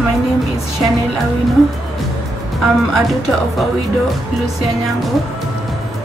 My name is Shanel Owino. I'm a daughter of a widow, Lucia Nyango.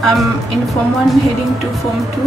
I'm in Form 1 heading to Form 2.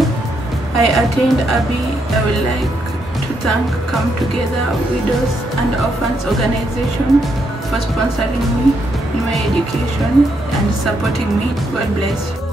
I attained ABI. I would like to thank Come Together Widows and Orphans Organization for sponsoring me in my education and supporting me. God bless you.